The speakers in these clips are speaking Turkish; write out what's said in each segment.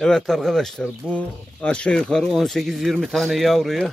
Evet arkadaşlar bu aşağı yukarı 18-20 tane yavruyu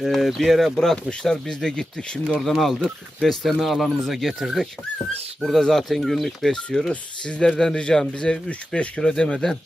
e, bir yere bırakmışlar. Biz de gittik şimdi oradan aldık. Besleme alanımıza getirdik. Burada zaten günlük besliyoruz. Sizlerden ricam bize 3-5 kilo demeden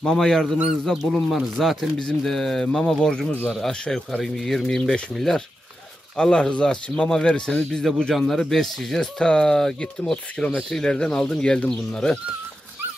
mama yardımınızda bulunmanız. Zaten bizim de mama borcumuz var aşağı yukarı 20-25 milyar. Allah rızası için mama verirseniz biz de bu canları besleyeceğiz. Ta gittim 30 kilometre ileriden aldım geldim bunları.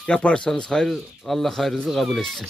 Yaparsanız hayır Allah hayrınızı kabul etsin.